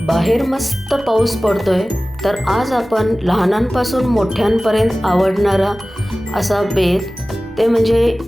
बाहेर मस्त पाऊस पडतोय तर आज आपण लहानांपासून मोठ्यांपर्यंत आवडणारा असा बेत ते म्हणजे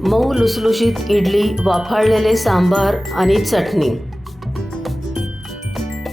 मऊ लुसलुशीत इडली वाफाळलेले सांबार आणि चटणी.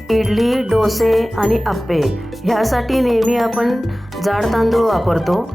इडली डोसे आणि आप्पे ह्यासाठी नेहमी आपण जाड तांदूळ वापरतो.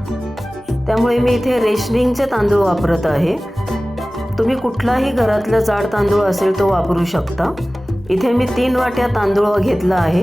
त्यामुळे मी इथे रेशनिंगचे तांदूळ वापरत आहे. तुम्ही कुठलाही घरातला जाड तांदूळ असेल तो वापरू शकता. इथे मी तीन वाट्या तांदूळ घेतला आहे.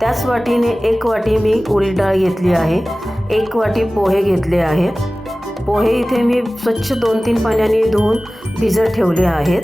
त्याच वाटीने एक वाटी मी उडीद डाळ घेतली आहे. एक वाटी पोहे घेतले आहेत पोहे इथे मी स्वच्छ दोन तीन पाण्याने धुवून भिजत ठेवले आहेत.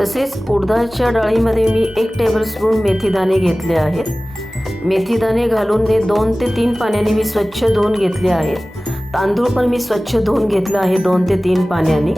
तसेच उडदाच्या डाळीमध्ये मी एक टेबलस्पून मेथीदाणे घेतले आहेत. मेथीदाणे घालून ते दोन ते तीन पाण्याने मी स्वच्छ धुवून घेतले आहेत. तांदूळ पण मी स्वच्छ धुवून घेतलं आहे दोन ते तीन पाण्याने.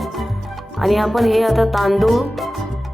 आणि आपण हे आता तांदूळ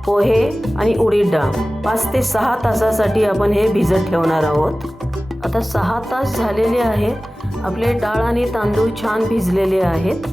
पोहे आणि उडीद डाळ पाच ते सहा तासासाठी आपण हे भिजत ठेवणार आहोत. आता सहा तास झालेले आहेत. आपले डाळ आणि तांदूळ छान भिजलेले आहेत.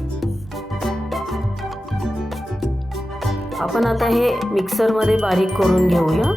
आपण आता हे मिक्सरमध्ये बारीक करून घेऊया.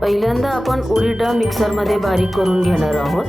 पहिल्यांदा आपण उडीद डाळ मिक्सरमध्ये बारीक करून घेणार आहोत.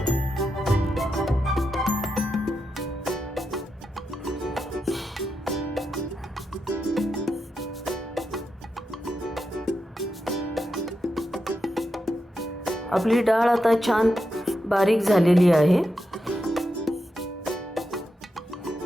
आपली डाळ आता छान बारीक झालेली आहे.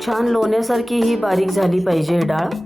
छान लोण्यासारखी ही बारीक झाली पाहिजे डाळ.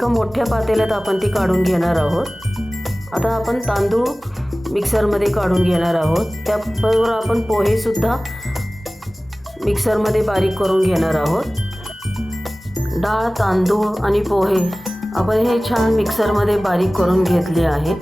एका मोठ्या पातेल्यात आपण ती काढून घेणार आहोत. आता आपण तांदूळ मिक्सरमध्ये काढून घेणार आहोत. त्याबरोबर आपण पोहेसुद्धा मिक्सरमध्ये बारीक करून घेणार आहोत. डाळ तांदूळ आणि पोहे आपण हे छान मिक्सरमध्ये बारीक करून घेतले आहे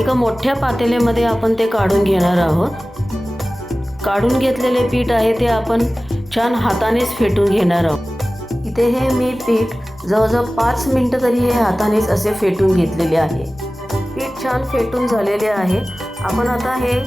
एका मोठ्या पातेल्यामध्ये आपण ते काढून घेणार आहोत. काढून घेतलेले पीठ आहे ते आपण छान हातानेच फेटून घेणार आहोत. इथे हे मी पीठ जवळजवळ पाच मिनटं तरी हे हातानेच असे फेटून घेतलेले आहे. पीठ छान फेटून झालेले आहे. आपण आता हे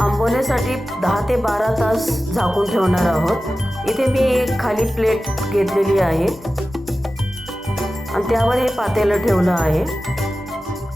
आंबवण्यासाठी दहा ते बारा तास झाकून ठेवणार आहोत. इथे मी एक खाली प्लेट घेतलेली आहे. आणि त्यावर हे पातेलं ठेवलं आहे.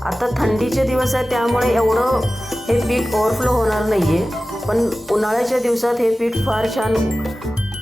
आता थंडीचे दिवस आहे त्यामुळे एवढं हे पीठ ओव्हरफ्लो होणार नाही आहे पण उन्हाळ्याच्या दिवसात हे पीठ फार छान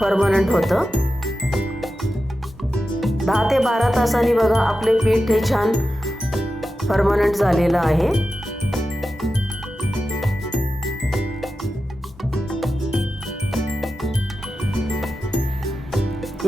परमनंट होतं. दहा ते बारा तासांनी बघा आपले पीठ हे छान परमनंट झालेलं आहे.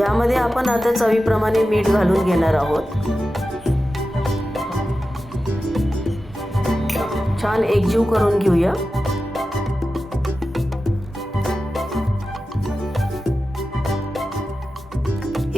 यामध्ये आपण आता चवीप्रमाणे मीठ घालून घेणार आहोत. छान एकजीव करून घेऊया.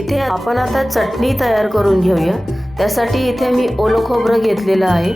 इथे आपण आता चटणी तयार करून घेऊया. त्यासाठी इथे मी ओलं खोबरं घेतलेलं आहे.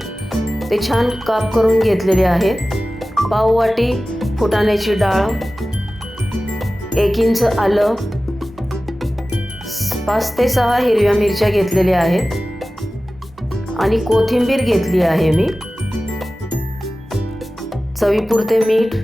ते छान काप करून घेतलेले आहेत. पाववाटी फुटाण्याची डाळ एक इंच आलं पाच ते सहा हिरव्या मिरच्या घेतलेल्या आहेत. आणि कोथिंबीर घेतली आहे मी. चवीपुरते मीठ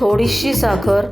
थोडीशी साखर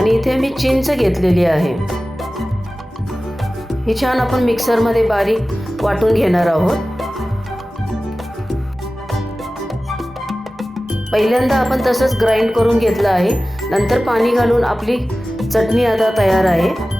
आणि इथे मी चिंच घेतलेली आहे. ही छान आपण मिक्सरमध्ये बारीक वाटून घेणार आहोत. पहिल्यांदा आपण तसंच ग्राइंड करून घेतलं आहे. नंतर पाणी घालून आपली चटणी आता तयार आहे.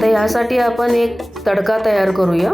आता यासाठी आपण एक तडका तयार करूया.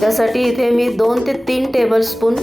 त्यासाठी इथे मी दोन ते तीन टेबलस्पून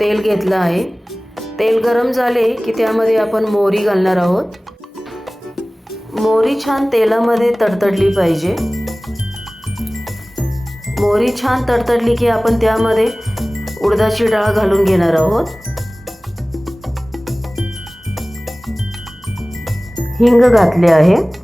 तेल घेतलं आहे. तेल गरम झाले की त्यामध्ये आपण मोहरी घालणार आहोत. मोहरी छान तेलामध्ये तडतडली पाहिजे. मोहरी छान तडतडली की आपण त्यामध्ये उडदाची डाळ घालून घेणार आहोत. हिंग घातले आहे.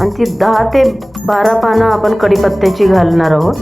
आणि ती दहा ते बारा पानं आपण कढीपत्त्याची घालणार आहोत.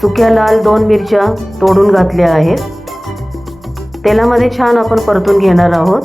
सुक्या लाल दोन मिरच्या तोडून घातल्या आहेत. तेलामध्ये छान आपण परतून घेणार आहोत.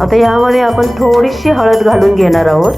आता यामध्ये आपण थोडीशी हळद घालून घेणार आहोत.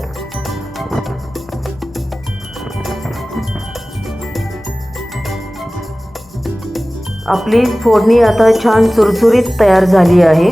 आपली फोडणी आता छान चुरचुरीत तयार झाली आहे.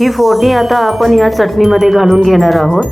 ही फोडणी आता आपण या चटणीमध्ये घालून घेणार आहोत.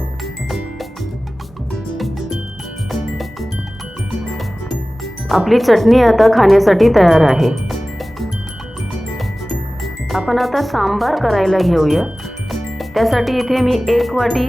आपली चटणी आता खाण्यासाठी तयार आहे. आपण आता सांबार करायला घेऊया. त्यासाठी इथे मी एक वाटी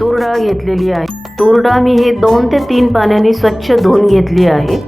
तूर डाळ घेतलेली आहे. तूर डाळ मी हे दोन ते तीन पाण्याने स्वच्छ धुवून घेतली आहे.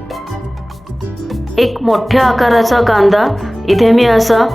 एक मोठ्या आकाराचा कांदा. इथे मी असा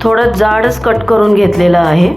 थोडा जाडच कट करून घेतलेला आहे.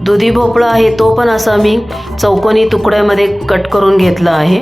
दुधी भोपळा आहे तो पण असा मी चौकोनी तुकड्यामध्ये कट करून घेतला आहे.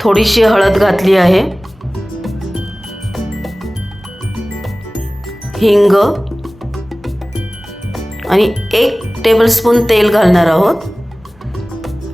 थोडीशी हळद घातली आहे. हिंग. आणि एक टेबलस्पून तेल घालणार आहोत.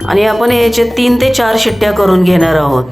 आणि आपण याचे तीन ते चार शिट्ट्या करून घेणार आहोत.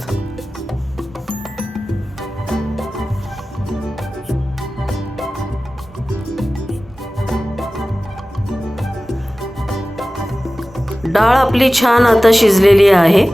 डाळ आपली छान आता शिजलेली आहे.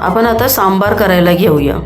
आपण आता सांबार करायला घेऊया.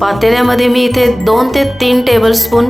पातेल्यामध्ये मी इथे दोन ते तीन टेबलस्पून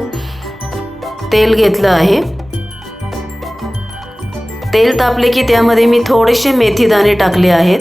तेल घेतलं आहे. तेल तापले की त्यामध्ये मी थोडेसे मेथी दाणे टाकले आहेत.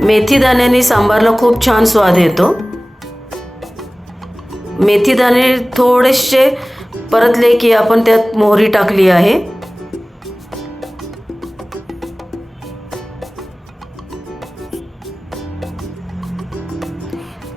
मेथी दाण्याने सांबारला खूप छान स्वाद येतो. मेथी दाणे थोडेसे परतले की आपण त्यात मोहरी टाकली आहे.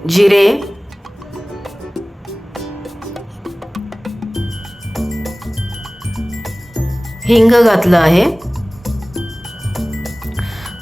जिरे. हिंग घातलं आहे.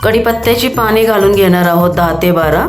कढीपत्त्याची पाने घालून घेणार आहोत दहा ते बारा.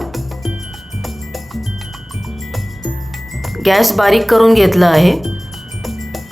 गॅस बारीक करून घेतला आहे.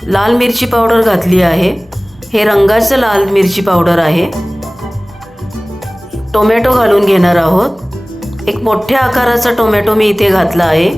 लाल मिरची पावडर घातली आहे. हे रंगाचं लाल मिरची पावडर आहे. टोमॅटो घालून घेणार आहोत. एक मोठ्या आकाराचा टोमॅटो मी इथे घातला आहे.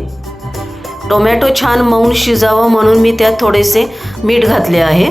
टोमॅटो छान मऊन शिजावं म्हणून मी त्यात थोडेसे मीठ घातले आहे.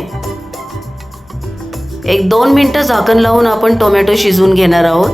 एक दोन मिनटं झाकण लावून आपण टोमॅटो शिजवून घेणार आहोत.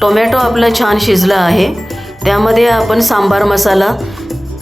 टोमॅटो आपला छान शिजला आहे. त्यामध्ये आपण सांबार मसाला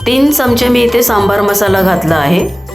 तीन चमचे मी इथे सांबार मसाला घातला आहे.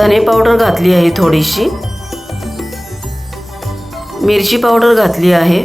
धने पावडर घातली आहे थोडीशी. मिरची पावडर घातली आहे.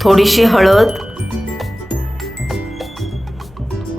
थोडीशी हळद.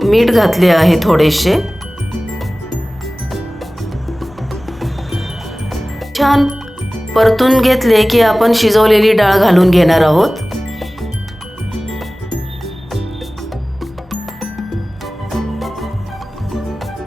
मीठ घातले आहे थोडेसे. छान परतून घेतले की आपण शिजवलेली डाळ घालून घेणार आहोत.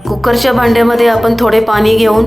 कुकरच्या भांड्यामध्ये आपण थोडे पाणी घेऊन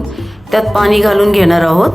त्यात पाणी घालून घेणार आहोत.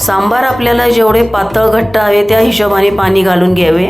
सांबार आपल्याला जेवढे पातळ घट्ट हवे त्या हिशोबाने पाणी घालून घ्यावे.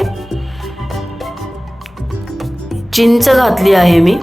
चिंच घातली आहे मी.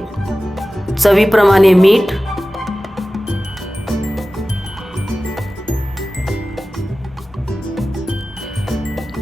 चवीप्रमाणे मीठ.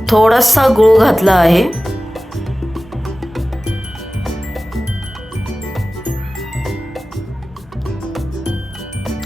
थोडासा गुळ घातला आहे.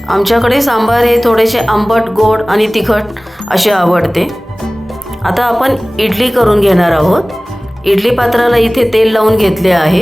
आमच्याकडे सांबार हे थोडेसे आंबट गोड आणि तिखट असे आवडते. आता आपण इडली करून घेणार आहोत. इडली पात्राला इथे तेल लावून घेतले आहे.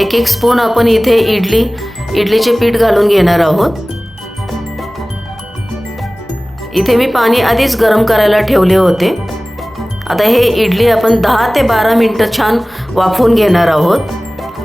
एक एक स्पून आपण इथे इडली इडलीचे पीठ घालून घेणार आहोत. इथे मी पाणी आधीच गरम करायला ठेवले होते. आता हे इडली आपण दहा ते बारा मिनटं छान वाफवून घेणार आहोत.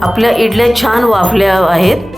आपल्या इडल्या छान वाफल्या आहेत.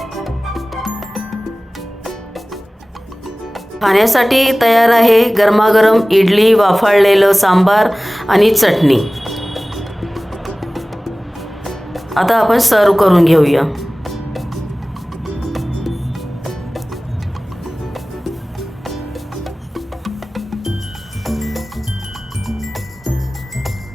खाण्यासाठी तयार आहे गरमागरम इडली वाफाळलेलं सांबार आणि चटणी. आता आपण सर्व करून घेऊया.